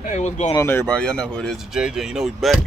Hey, what's going on everybody? Y'all know who it is, it's JJ. You know we back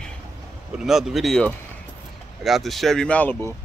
with another video. I got this Chevy Malibu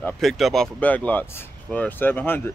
I picked up off of Backlots for 700.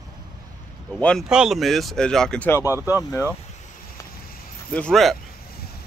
The one problem is, as y'all can tell by the thumbnail, this wrap.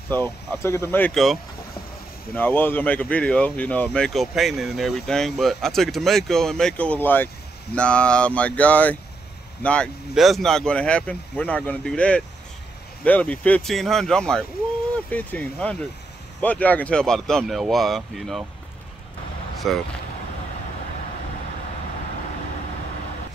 So I took it to Maaco. You know, I was gonna make a video, you know, Maaco painting and everything, but I took it to Maaco and Maaco was like, nah, my guy, not that's not gonna happen. We're not gonna do that. That'll be 1500 I'm like, what, 1500 But y'all can tell by the thumbnail why, you know. So,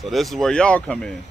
so this is where y'all come in.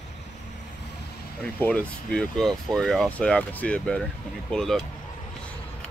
Let me pull this vehicle up for y'all so y'all can see it better. Let me pull it up.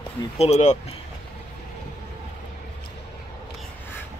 Let me pull it up.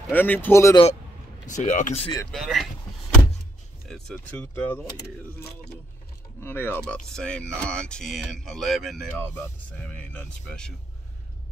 Let me pull it up so y'all can see it better. It's a 2000, what year is? Well, they all about the same, 9, 10, 11, they all about the same, ain't nothing special.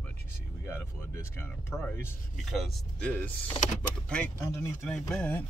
But you see, we got it for a discounted price because this, but the paint underneath it ain't bad.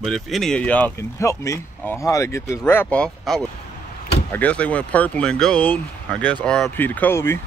But if any of y'all can help me on how to get this wrap off, I would, I guess they went purple and gold. I guess RIP to Kobe.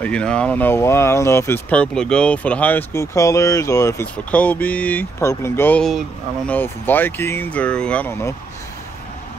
You know, I don't know why. I don't know if it's purple or gold for the high school colors or if it's for Kobe, purple and gold. I don't know if Vikings or I don't know.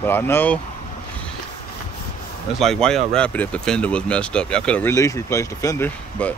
But I know it's like why y'all wrap it if the fender was messed up? Y'all could have at least replaced the fender, but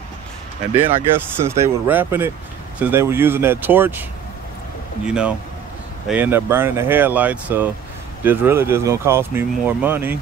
and then I guess since they were wrapping it, since they were using that torch, you know, they end up burning the headlights. So this really just gonna cost me more money.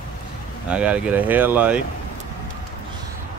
I gotta get a headlight.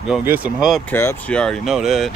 Gonna get some hubcaps. You already know that.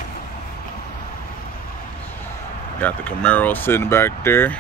Got the Camaro sitting back there,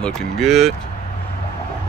looking good.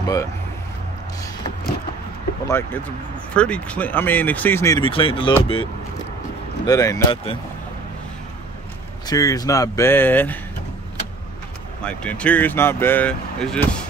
But, but like it's pretty clean. I mean, the seats need to be cleaned a little bit. That ain't nothing. Interior's not bad. Like the interior's not bad. It's just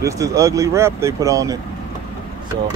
just this ugly wrap they put on it. So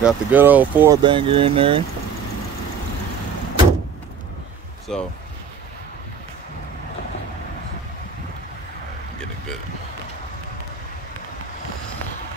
got the good old four banger in there. So get it good.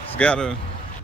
It's got a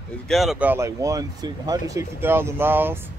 it's got about like one 160,000 miles.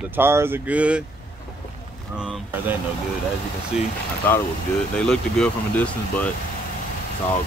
The tires are good. Um, they ain't no good, as you can see. I thought it was good. They looked good from a distance, but it's all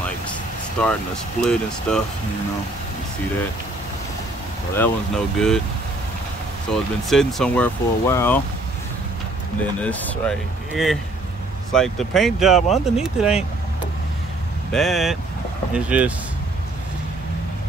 like starting to split and stuff, you know. You see that? So that one's no good. So it's been sitting somewhere for a while. And then this right here, it's like the paint job underneath it ain't bad. It's just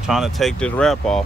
trying to take this wrap off.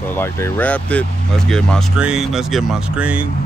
So like they wrapped it. Let's get my screen. Let's get my screen.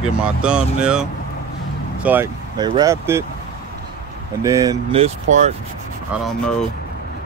Get my thumbnail. So like they wrapped it. And then this part, I don't know.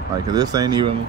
Like this ain't even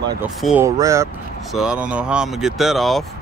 like a full wrap. So I don't know how I'm gonna get that off.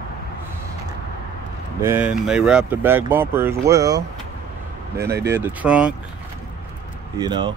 Then they wrapped the back bumper as well. Then they did the trunk. You know,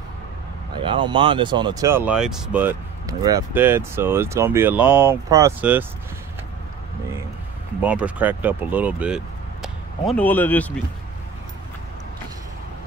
like I don't mind this on the tail lights, but wrapped that, so it's gonna be a long process. I mean, bumper's cracked up a little bit. I wonder will it just be.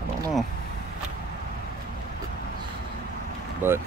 I don't know. But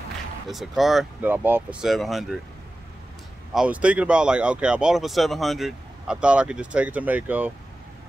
it's a car that I bought for 700. I was thinking about like, okay, I bought it for 700. I thought I could just take it to Maaco.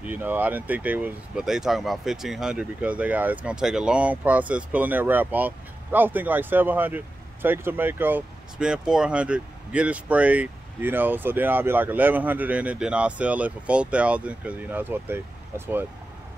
You know, I didn't think they was, but they talking about 1500 because they got, it's gonna take a long process peeling that wrap off. I was thinking like 700, take it to Maaco, spend 400, get it sprayed, you know, so then I'll be like 1100 in it, then I'll sell it for 4000 because, you know, that's what they, that's what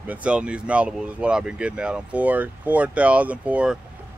I've been selling these Malibus is what I've been getting at them for 4,000 for,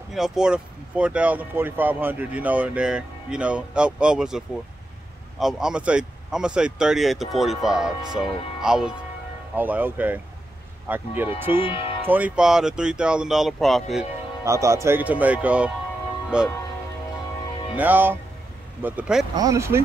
you know, 4 to 4,000, 4,500, you know, in there, you know, up, upwards of four. I'm gonna say, I'm gonna say 38 to 45. So I was, I was like, okay, I can get a two, 25 to $3,000 profit I take it to Maaco. But now, but the paint, honestly,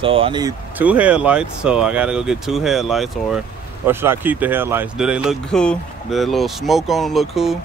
so I need two headlights. So I gotta go get two headlights or, or should I keep the headlights? Do they look cool? Do that little smoke on them look cool?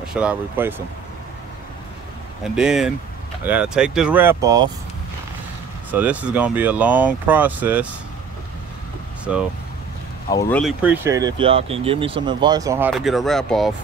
Or should I replace them? And then I gotta take this wrap off. So this is gonna be a long process. So I would really appreciate it if y'all can give me some advice on how to get a wrap off.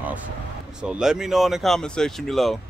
Awesome. So let me know in the comment section below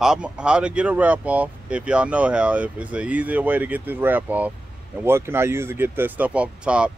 how, how to get a wrap off if y'all know how, if it's an easier way to get this wrap off and what can I use to get that stuff off the top.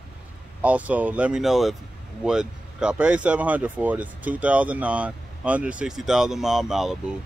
Also, let me know if what I paid 700 for it. It's a 2009 160,000 mile Malibu,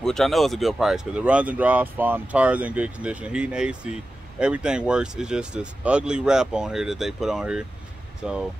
which I know is a good price because it runs and drives fine. The tires in good condition, heating, AC, everything works. It's just this ugly wrap on here that they put on here. So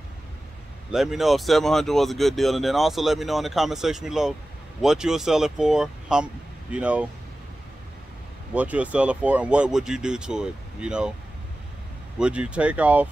let me know if 700 was a good deal, and then also let me know in the comment section below what you'll sell it for, how you know what you'll sell it for, and what would you do to it. You know, would you take off?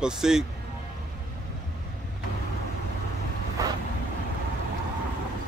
Cause see,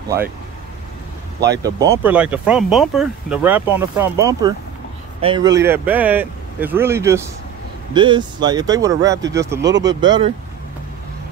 like, like the bumper, like the front bumper, the wrap on the front bumper, ain't really that bad. It's really just this. Like, if they would have wrapped it just a little bit better,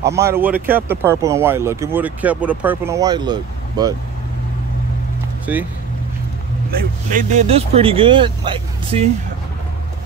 I might have would have kept the purple and white look. It would have kept with a purple and white look. But see, they they did this pretty good. Like, see,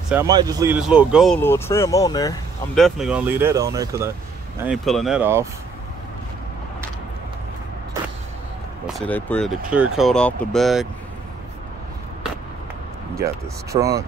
see, I might just leave this little gold little trim on there. I'm definitely gonna leave that on there because I, I ain't peeling that off. But see, they put the clear coat off the back. Got this trunk.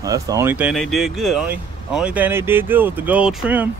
that's the only thing they did good. Only only thing they did good was the gold trim.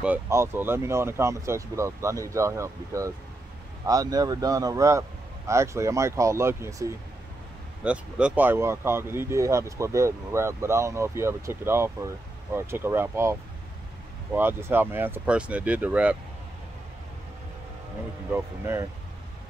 But also, let me know in the comment section below I need y'all help because I never done a wrap. Actually, I might call Lucky and see. That's that's probably what I call because he did have his Corvette wrap, but I don't know if he ever took it off or or took a wrap off. Or I'll just have him ask the person that did the wrap. And we can go from there.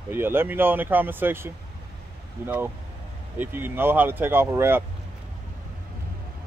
But yeah, let me know in the comment section. You know, if you know how to take off a wrap.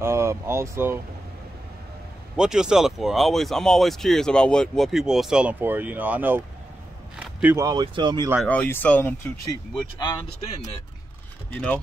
Um, also, what you'll sell it for. I always I'm always curious about what what people are selling for. You know, I know people always tell me like, "Oh, you're selling them too cheap," which I understand that. You know,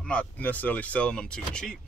I'm not necessarily selling them too cheap.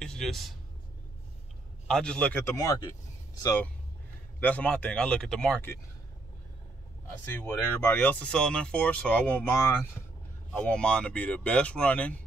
It's just I just look at the market. So that's my thing. I look at the market. I see what everybody else is selling them for, so I want mine. I want mine to be the best running,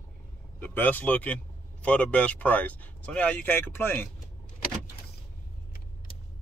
the best looking, for the best price. So now you can't complain.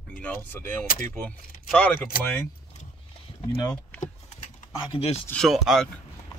You know, so then when people try to complain, you know, I can just show I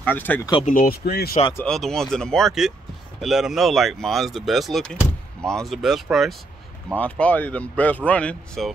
I just take a couple little screenshots of other ones in the market and let them know like mine's the best looking, mine's the best price, mine's probably the best running. So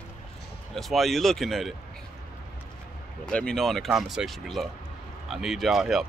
that's why you're looking at it. But let me know in the comment section below. I need y'all help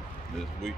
week.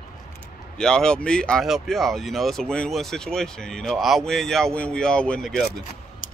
Y'all help me, I help y'all. You know, it's a win-win situation. You know, I win, y'all win, we all win together.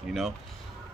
You know.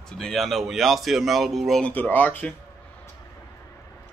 So then y'all know when y'all see a Malibu rolling through the auction,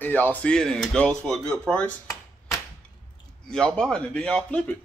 and y'all see it and it goes for a good price, y'all buy it and then y'all flip it.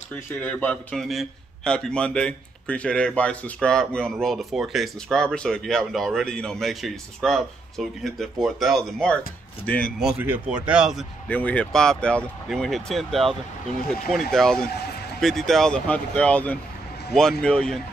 Appreciate everybody for tuning in. Happy Monday. Appreciate everybody subscribe. We're on the road to 4K subscribers. So if you haven't already, you know, make sure you subscribe so we can hit that 4,000 mark. Then once we hit 4,000, then we hit 5,000, then we hit 10,000, then we hit 20,000, 50,000, 100,000, 1 million,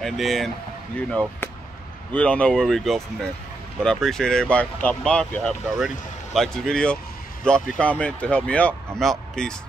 and then you know, we don't know where we go from there. But I appreciate everybody for stopping by. If you haven't already, like this video, drop your comment to help me out. I'm out. Peace.